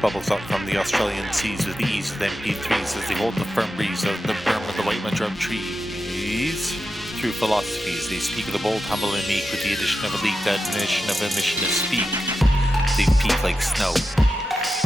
Bubbles up from the Australian seas with the ease of MP3s as they hold the firm breeze of the berm of the white madrum trees. Through philosophies, they speak of the bold, humble, and meek with the addition of a leaked admonition of a mission to speak. They peak like snow.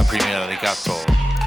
A premium arigato.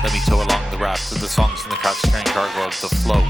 Let me tow along the raft of the songs and the crafts carrying cargo of the flow.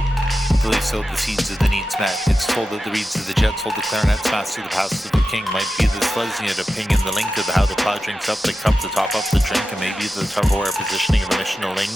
They sowed the seeds of the needs met. It's told that the reeds of the jets hold the clarinets fast to the past of the king. Might be the Slesnia to ping in the link of the how the plow drinks up the cup to top up the drink, and maybe the Tupperware positioning of a mission ling.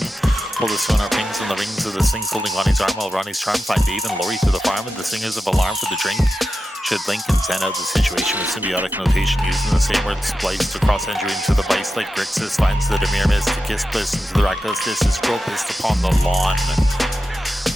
Hold the sonar pings on the rings of the slings holding Ronnie's arm while Ronnie's charm find Dave and Lori to the farm and the singers of alarm for the drink. Should Lincoln send out the situation with symbiotic notation using the same word spliced across entry into the vice like Grixis finds the Demir mist to kiss bliss into the reckless this is scroll upon the lawn.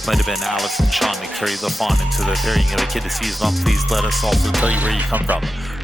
Might have been Alice and Sean to carry the fawn into the ferrying of a kid to see his mom. Please let us also tell you where you come from.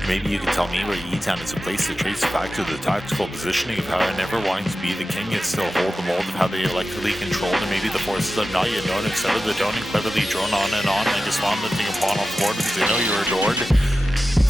Maybe you can tell me where E-Town is a place to trace back to the tactical positioning of how I never wanting to be the king yet still hold the mold of how they electrically controlled and maybe the forces I've not yet known except the don't cleverly drone on and on like a swan lifting upon all board because they know you're adored.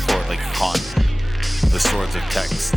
For like a con. The swords of text.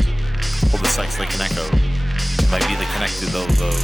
Hold the sex like an echo. It might be the connected though though.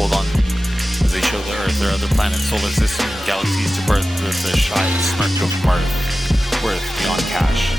Hold on as they show the Earth or other planets, solar system, galaxies to birth with the shy smirk of mirth. Worth beyond cash.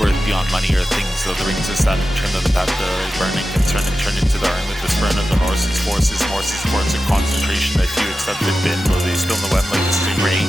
Worth beyond money or things, though the rings of Saturn turn to the of burning turn and turn into the iron with the spurn of the Norse's forces, Morse's courts of concentration that few accept have been, though they the web like a stingray.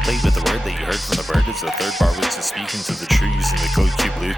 Played with the word that you heard from the bird is the third bar which is speaking to the true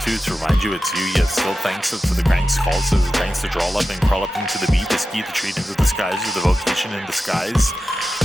the to remind you it's you, yet still thanks to the cranks calls to the tanks to draw up and crawl up into the beat to ski the treat into the skies with the vocation in disguise.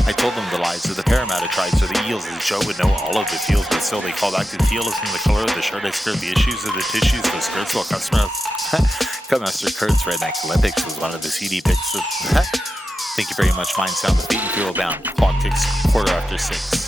I told them the lies of the Parramatta tribes or the eels as Joe would know all of the fields, but still they call back to fearless in the color of the shirt I skirt, the issues of the tissues, the skirts while customer Cutmaster Kurt's Redneck Olympics was one of the CD picks of Thank you very much, Mind Sound, the beat and fuel bound. Clock ticks quarter after six.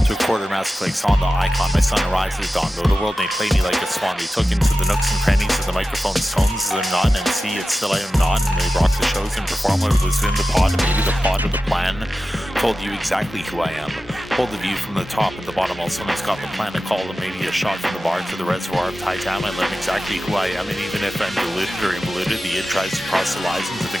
To a quarter clicks on the icon, my sun arises dawn. Though the world may play me like a swan, they took into the nooks and crannies of the microphone's tones as I'm not, and see it's still I am not, and they rock the shows and perform what was in the pod, and maybe the pod of the plan told you exactly who I am. Hold the view from the top and the bottom, while someone's got the plan to call, and maybe a shot from the bar to the reservoir of Thai Town. I learn exactly who I am, and even if I'm deluded or involuted, the id tries to cross the lines into the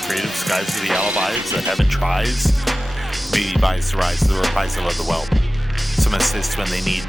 creative skies of the alibis that heaven tries. Maybe buys the rise, the reprisal of the whelp some assist when they need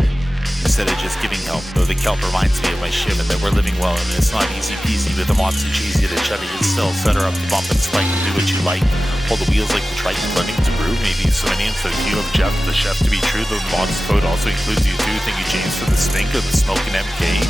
instead of just giving help. Though the kelp reminds me of my ship and that we're living well and it's not easy peasy with the mods too cheesy to chevy it still. Set her up to bump and spike and do what you like. Hold the wheels like the Triton running to brew. Maybe so many and so few of Jeff, the chef to be true. The mods code also includes you too. Thank you James for the stink of the smoking MK.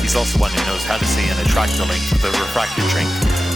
He's also one who knows how to say and attract the link with a refractor drink.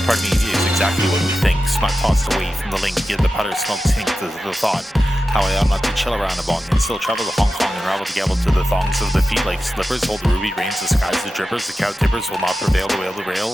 Pardon me, is exactly what we think. Smart tossed away from the link, yet the putter smoke tink the, the thought. How I ought not to chill around a bong and still travel to Hong Kong and ravel the gavel to the thongs of the feet like slippers. Hold the ruby reins, the skies the drippers, the cow tippers will not prevail to whale the rail.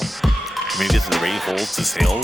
Maybe the ray holds the sail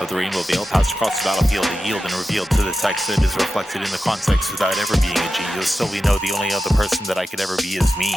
of the rainbow veil passed across the battlefield to yield and revealed to the text that is reflected in the context without ever being a You'll still we know the only other person that I could ever be is me.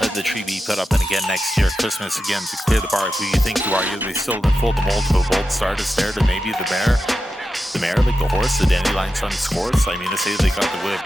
Let the tree be put up and again next year, Christmas again to clear the bar of who you think you are. You they still unfold the mold of a bold star to stare to maybe the bear. The mare, like the horse, the dandelion sun scores. I mean to say they got the whip.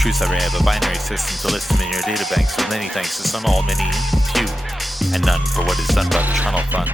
Truth, I have a binary system to list them in your data banks many thanks to some, all, many, few, and none for what is done by the Trunel Fun.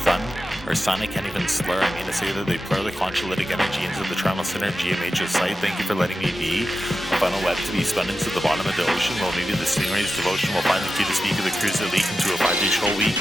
Fun? Or Sonic can't even slur. I mean to say that they blur the concholytic energy into the Trunel Center GMH site. Thank you for letting me be. A funnel web to be spun into the bottom of the ocean. Well, maybe the Stingray's devotion will find the key to speak of the cruise that leak into a five-day show week.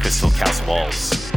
Crystal Castle Walls.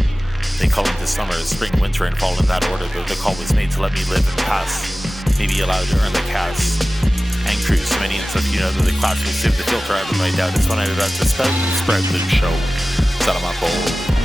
They call into summer, spring, winter, and fall in that order, though the call was made to let me live and pass. Maybe allowed to earn the cast. And cruise, so many and stuff, you know that the class will sieve the filter out of my doubt. It's when I about to spread, spread the show. Set on my bowl.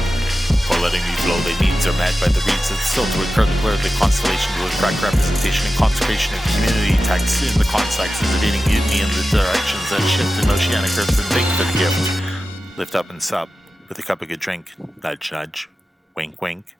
For letting me flow, their needs are met by the reeds that still to occur the blur the constellation with attract representation and consecration of community texts in the context is evading mutiny in the directions that shift in oceanic earth and thank for the gift. Lift up and sup with a cup of good drink. Nudge, nudge. Wink, wink.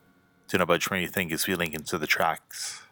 Do not budge where you think is feeling into the tracks.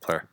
Plur.